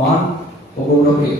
মান ও গৌরবকে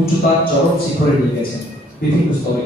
উচ্চতার চরম শিখরে নিয়ে গেছেন বিভিন্ন স্তরে।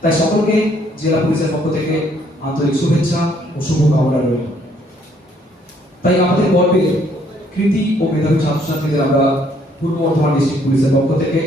তাই সকলকে জেলা পুলিশের পক্ষ থেকে আন্তরিক শুভেচ্ছা ও শুভকামনা রইল। তাই আমাদের গর্বের কৃতি ও মেধাবী ছাত্রছাত্রীদের আমরা পূর্ব বর্ধমান ডিস্ট্রিক্ট পুলিশের পক্ষ থেকে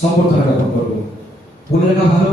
সম্বর্ধনা জ্ঞাপন করব। বলে রাখা ভালো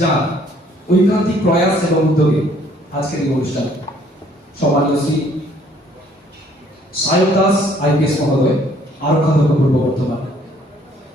যা ঐকান্তিক প্রয়াস এবং উদ্যোগে আজকের এই অনুষ্ঠান। শ্রী সায়ক দাস আইপিএস মহোদয়। আরক্ষাধ্যক্ষ পূর্ব বর্ধমান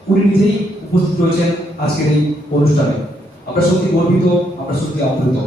উনি নিজেই উপস্থিত রয়েছেন আজকের এই অনুষ্ঠানে। আমরা সত্যি গর্বিত, আমরা সত্যি আপ্লুত।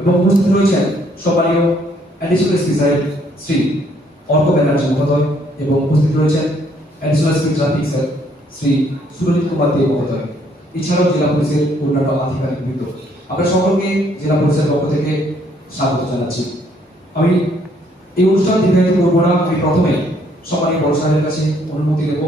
এবং উপস্থিত রয়েছেন সম্মানীয় অ্যাডিশনাল সাহেব শ্রী অর্ক ব্যানার্জি মহোদয় এবং উপস্থিত রয়েছেন additional traffic sir Shri Surajit Kumar Dev মহোদয়। এছাড়াও জেলা পুলিশের অন্যান্য আধিকারিক আমরা সকলকে জেলা পুলিশের পক্ষ থেকে স্বাগত জানাচ্ছি। আমি এই অনুষ্ঠান দীর্ঘায়িত করব না। আমি প্রথমে সম্মানীয় বড় সাহেবের কাছে অনুমতি নেব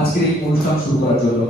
আজকের এই অনুষ্ঠান শুরু করার জন্য।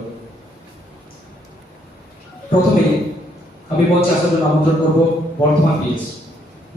প্রথমে আমি মঞ্চে আসার জন্য আমন্ত্রণ করব বর্ধমান পিএস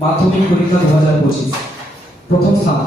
মাধ্যমিক পরীক্ষা দু হাজার পঁচিশ, প্রথম স্থান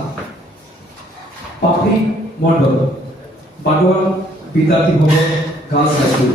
পাপড়ি মন্ডল বাটোয়ান বিদ্যার্থী ভবন, গার্লস হাই স্কুল।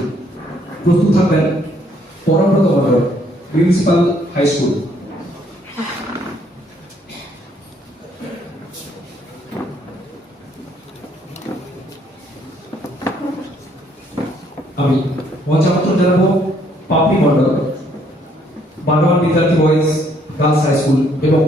প্রস্তুত থাকবেন Paramabrata Mandal municipal high school আমি মঞ্চে আমন্ত্রণ জানাব পাপড়ি মন্ডল বানোয়ান বিদ্যার্থী বয়েজ গার্লস হাই স্কুল এবং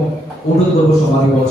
করব বড়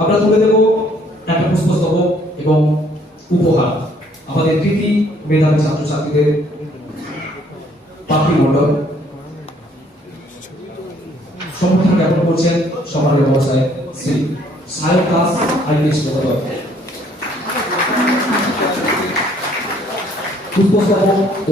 আমরা তুলে দেব, একটা পুষ্পস্তবক এবং উপহার। আমাদের কৃতি মেধাবী ছাত্রছাত্রীদের পাপড়ি মন্ডল সমর্থন জ্ঞাপন করছেন সাহেব শ্রী সাহেব দাস মহোদয়।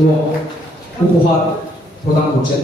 এবং উপহার প্রদান করছেন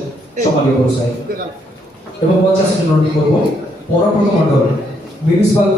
বড় সাহেব। এবং পঞ্চাশ জন্য অনুরোধ করব। Paramabrata Mandal municipal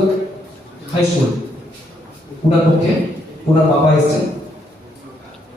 high school ওনার পক্ষে। ওনার বাবা এসেছেন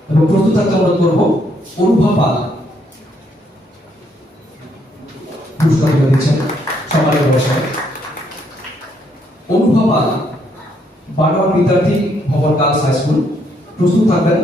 এবং প্রস্তুত থাকতে অনুরোধ করব অনুভব পাল। পুরস্কার দিচ্ছেন সাহেব অনুভব পাল বিদ্যার্থী ভবন গার্লস হাই স্কুল। প্রস্তুত থাকবেন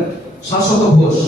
শাশ্বত ঘোষ।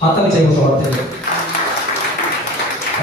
হাততালি চাইব সবার থেকে।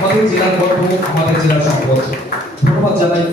আমাদের জেলার গর্ব আমাদের জেলার সম্পদ ধন্যবাদ জানাই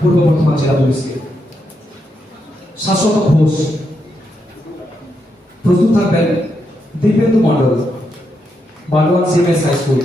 পূর্ব বর্ধমান জেলা পুলিশকে। শাশ্বত ঘোষ, প্রস্তুত থাকবেন Dibyendu Mandal Baluan CMS high school.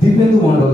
Dibyendu Mandal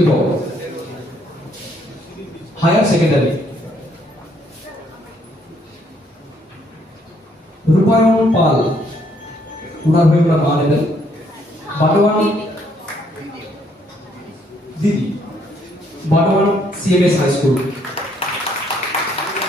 এবং সেকেন্ডারি। রূপায়ণ পাল ওনার হয়ে ওনার মা নেবেন। বাটোয়ান দিদি বাটোয়ান সিএমএস হাই স্কুল।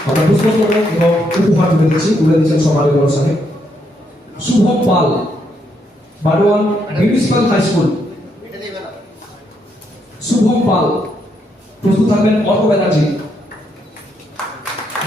আমরা এবং উপহার তুলে দিচ্ছি, তুলে দিচ্ছেন সাহেব। Shubham Pal Batoyan municipal high school. Shubham Pal, প্রস্তুত থাকবেন Arka Banerjee.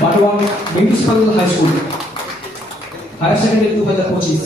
Batoyan municipal high school higher secondary দু হাজার পঁচিশ।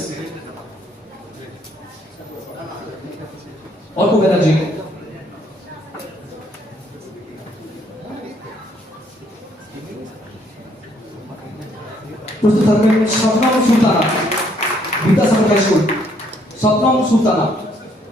অর্ক ব্যানার্জি প্রস্তুত থাকবেন সপ্তম সুলতানা, বিদ্যাসাগর হাই স্কুল সপ্তম সুলতানা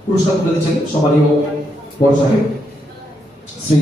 পুরস্কার তুলে দিচ্ছেন সমানীয় বড় সাহেব। শ্রী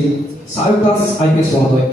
সায়ক দাস আইপিএস মহোদয়।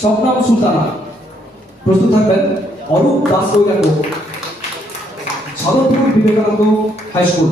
সপ্তম সুলতানা প্রস্তুত থাকবেন অরূপ দাস বৈরাগ্য সাদরপুর বিবেকানন্দ হাই স্কুল।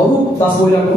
অরূপ দাস বৈরাগ্য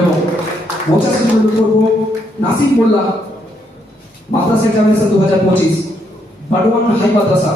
এবং পঞ্চাশ অনুরোধ করব নাসিম মোল্লা, মাদ্রাসা এক্সামিনেশন দু হাজার পঁচিশ বাডওয়ান হাই মাদ্রাসা।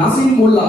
নাসিম মোল্লা।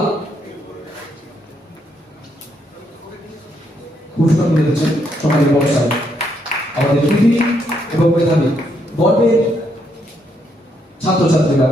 পুরস্কার দিচ্ছেন সমাজের ব্যবসায় আমাদের পৃথিবী এবং মেধাবী গর্বের ছাত্রছাত্রীরা।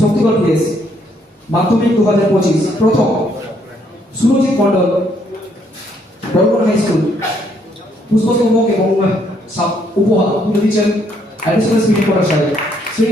শক্তিগড় প্লেস মাধ্যমিক দু হাজার পঁচিশ, প্রথম সুরজিৎ মন্ডল বর্মন হাই স্কুল পুষ্পস্তম্ভক এবং উপহার তুলে দিচ্ছেন অ্যাডিশনাল স্পিকিং করার সাহেব শ্রী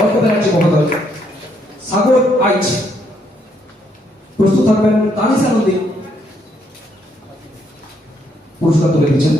অর্ক ব্যানার্জি মহোদয়। সাগর আইচ, প্রস্তুত থাকবেন তানিসা নদী পুরস্কার তুলে দিচ্ছেন।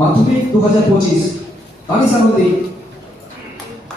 মাধ্যমিক দু পঁচিশ তানিসা নদী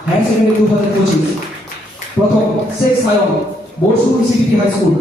হায়ার সেকেন্ডারি প্রথম শেখ সায়ন হাই স্কুল।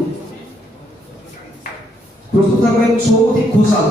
প্রস্তুত থাকবেন সৌমদীপ ঘোষাল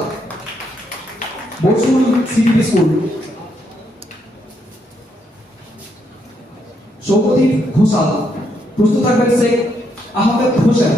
বোরসুল সিটি স্কুল। সৌমদীপ ঘোষাল, প্রস্তুত থাকবেন শেখ আহমেদ হোসেন।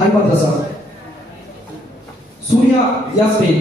হাই মাদ্রাসা সুরিয়া ইয়াসমিন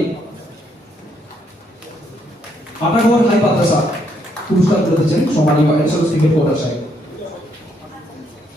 আটাগড় হাই মাদ্রাসা পুরস্কার তুলেছেন সম্মানীয় এডিশনাল স্পিকার কোটার সাহেব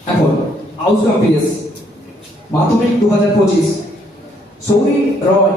এখন আউটকাম পিএস মাধ্যমিক দু হাজার পঁচিশ সৌরি রয়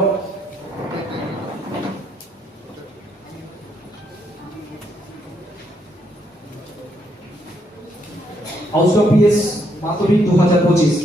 আউটকাম পিএস মাধ্যমিক দু হাজার পঁচিশ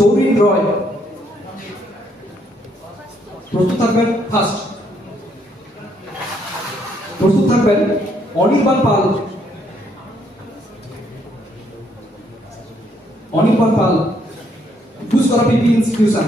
সৌরিন রয়। প্রস্তুত থাকবেন ফার্স্ট প্রস্তুত থাকবেন অনির্বাণ পাল। অনির্বাণ পাল। চুজ করা পিপি ইনস্টিটিউশন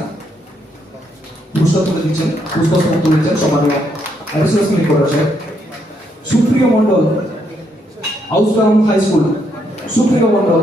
পুরস্কার তুলে দিচ্ছেন, পুরস্কার তুলে দিচ্ছেন অ্যাডিশনাল স্কুল করেছে সুপ্রিয় মণ্ডল আউসগ্রাম হাই স্কুল সুপ্রিয় মণ্ডল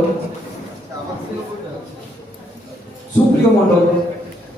সুপ্রিয় মণ্ডল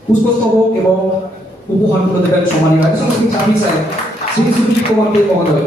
পুষ্পস্তবক এবং উপহার তুলে দেবেন শ্রী মহোদয়।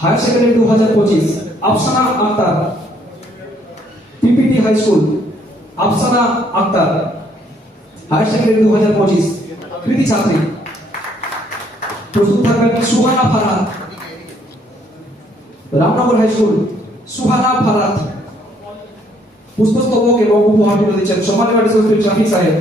হায়ার সেকেন্ডারি দু হাজার পঁচিশ, Afsana Akhtar, PPT high school, Afsana Akhtar, higher secondary দু হাজার পঁচিশ, কৃতি ছাত্রী। প্রস্তুত থাকবেন সুহানা ফারাত রামনগর হাই স্কুল, সুহানা ফারাত পুষ্পস্তবক এবং উপহার তুলে দিচ্ছেন সম্মানীয় অ্যাডিশনাল ট্রাফিক সাহেব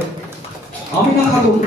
Amina Khatun.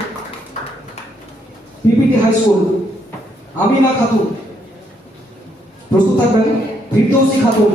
PPT high school Amina Khatun. প্রস্তুত থাকবেন? ফিরদৌসি খাতুন।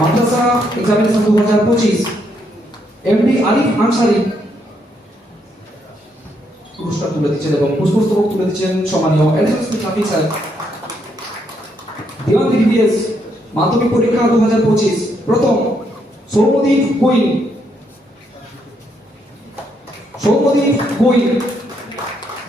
মাদ্রাসা এক্সামিনেশন দু হাজার পঁচিশ এমডি আরিফ আনসারি পুরস্কার তুলে দিচ্ছেন এবং পুষ্পস্তবক তুলে দিচ্ছেন সম্মানীয় দেওয়ান ডিভিএস মাধ্যমিক পরীক্ষা দু হাজার পঁচিশ। প্রথম সৌমদীপ কুইন। সৌমদীপ কুইন।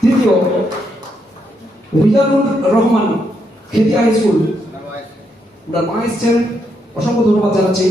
দ্বিতীয়, রিজানুর রহমান, খেতিয়া হাই স্কুল। ওনার মা এসছেন। অসংখ্য ধন্যবাদ জানাচ্ছি।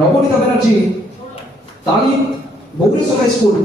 নবনীতা ব্যানার্জি তালিম ভুবনেশ্বর হাই স্কুল,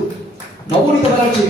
নবনীতা ব্যানার্জি,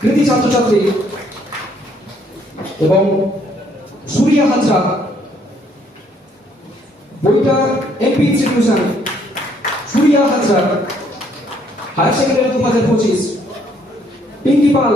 কৃতি ছাত্রছাত্রী এবং সুরিয়া হাজরা বইটা MP institution Suriya Hazra higher secondary দু হাজার পঁচিশ, পিঙ্কি পাল,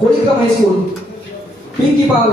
কলিগ্রাম হাই স্কুল, পিঙ্কি পাল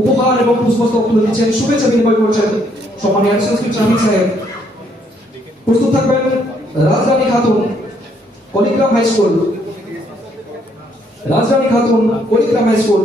উপহার এবং পুষ্পস্তক তুলে দিচ্ছেন। শুভেচ্ছা বিনিময় করছেন সম্মানীয় অ্যাডিশনাল সাহেব। প্রস্তুত থাকবেন Rajrani Khatun, Kaligram high school. Rajrani Khatun, Kaligram high school.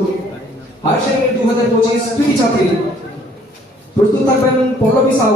Higher secondary দু হাজার পঁচিশ পিটি ছাত্রী। প্রস্তুত থাকবেন পল্লবী সাউ।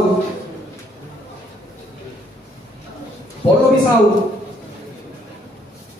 পল্লবী সাউ।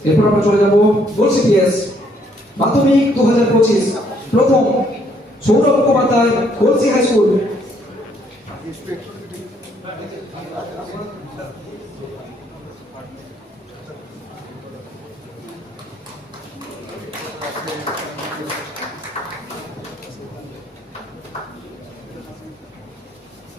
এরপর আমরা চলে যাব গোল সিপিএস মাধ্যমিক দু হাজার পঁচিশ, প্রথম Sourav Mukhopadhyay Golsi high school.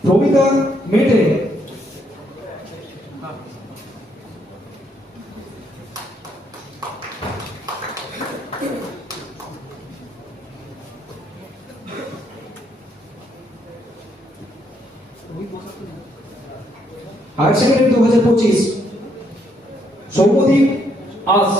Pramita Mete secondary দু পঁচিশ। সৌমদীপ আজ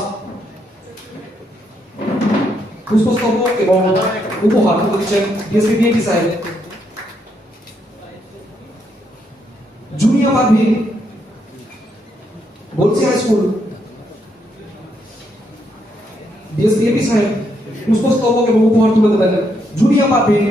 পুষ্পস্তবক উপহার তুলে দিচ্ছেন ডিএসপি বিএনপি সাহেব। Junia Parvin school. DSP AP সাহেব, পুষ্পস্তবক এবং উপহার তুলে দেবেন। জুনিয়া পারভিন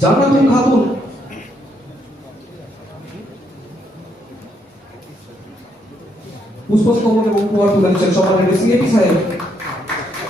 জান্নাতুল খাতুন। পুষ্পস্তবক এবং উপহার তুলে দিচ্ছেন সম্মানের ডিএসপি এপি সাহেব।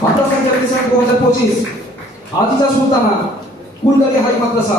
মাদ্রাসা জামিয়া দু হাজার পঁচিশ। আজিজা সুলতানা, কুলগালি হাই মাদ্রাসা।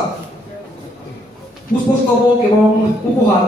এবং উপহার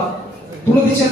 তুলে দিচ্ছেন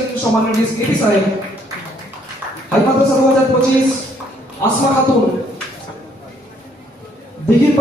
সাহেব। দু হাজার পঁচিশ, আসমা খাতুন। দিঘির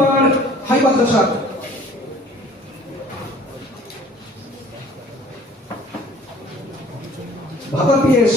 ভাতা পিএস,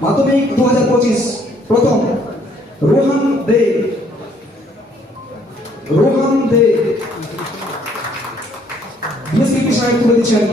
মাধ্যমিক, দু হাজার পঁচিশ, প্রথম, রোহান দে। রোহান দে। দিচ্ছেন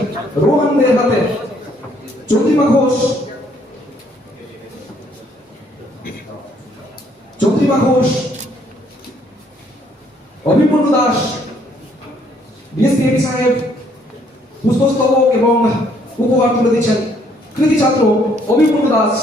রোহান দে হাতে চন্দ্রিমা ঘোষ। চন্দ্রিমা ঘোষ, অভিমন্যু দাস বিএসপি সাহেব, পুষ্পস্তবক এবং উপহার তুলে দিচ্ছেন। কৃতি ছাত্র অভিমন্যু দাস,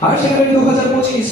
হায়ার সেকেন্ডারি দু হাজার পঁচিশ।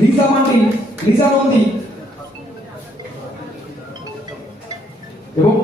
লিজা মান্ডি, লিজা নন্দী এবং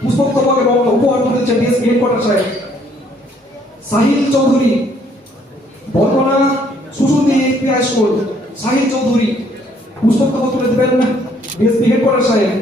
পুষ্পস্তবক এবং উপহার দিচ্ছেন ডিএসপি হেডকোয়ার্টার সাহেব সাহিল চৌধুরী, বর্তমানা সুশুদ্ধি হাই স্কুল, সাহিল চৌধুরী পুষ্পস্তবক তুলে দেবেন ডিএসপি হেডকোয়ার্টার সাহেব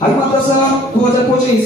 হাই মাদ্রাসা দু হাজার পঁচিশ,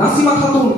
নাসিমা খাতুন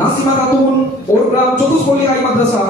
নাসিমা খাতুন ওর গ্রাম চতুষ্পল্লী হাই মাদ্রাসা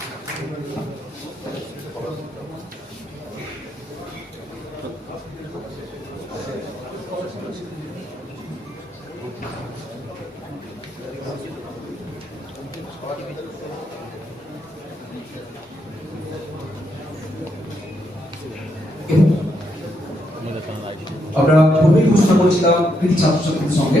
আমরা পূর্বেই ঘোষণা করেছিলাম কৃতি ছাত্রছাত্রীদের সঙ্গে।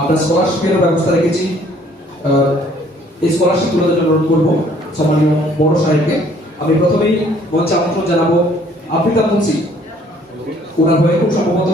আমরা স্কলারশিপের ব্যবস্থা রেখেছি। এই স্কলারশিপ তুলে দেওয়ার অনুরোধ করব সম্মানীয় বড় সাহেবকে। আমি প্রথমেই মঞ্চে আমন্ত্রণ জানাব আফ্রিকা মুন্সি। ওনার হয়ে খুব সম্ভবত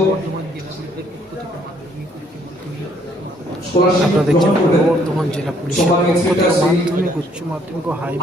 স্কলারশিপ আপনারা দেখছেন গ্রহণ করবেন। জেলা পুলিশের পক্ষ থেকে মাধ্যমিক উচ্চ মাধ্যমিক ও হাই।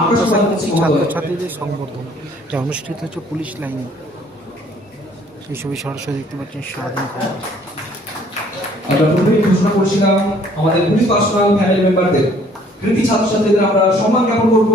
ছাত্রছাত্রীদের সংবর্ধনা যা অনুষ্ঠিত হচ্ছে পুলিশ লাইনে। ছবি সরাসরি দেখতে পাচ্ছেন স্বাধীন খবর আমরা পূর্বেই ঘোষণা করেছিলাম, আমাদের পুলিশ পার্সোনাল ফ্যামিলি মেম্বারদের, কৃতি ছাত্রছাত্রীদের আমরা সম্মান জ্ঞাপন করব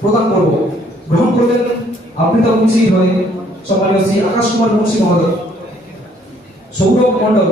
প্রদান করব। গ্রহণ করবেন আবৃতা মুন্সি হয়ে সম্মানীয় শ্রী আকাশ কুমার মুন্সি মহোদয়। সৌরভ মণ্ডল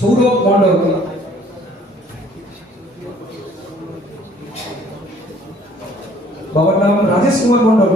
সৌরভ মণ্ডল। বাবার নাম রাজেশ কুমার মণ্ডল।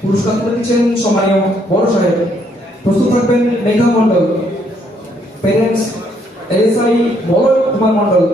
পুরস্কার তুলে দিচ্ছেন সম্মানীয় বড় সাহেব। প্রস্তুত থাকবেন মেঘা মণ্ডল। পেরেন্টস এসআই মলয় কুমার মণ্ডল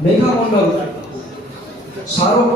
মেঘা মণ্ডল স্মারক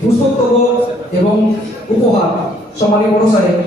পুষ্পস্তবক এবং উপহার সম্মানীয় বড় সাহেব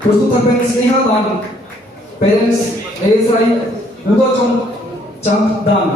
প্রস্তুত থাকবেন স্নেহা দান প্যারেন্টস এসআই উদয়চন্দ চাঁদ দান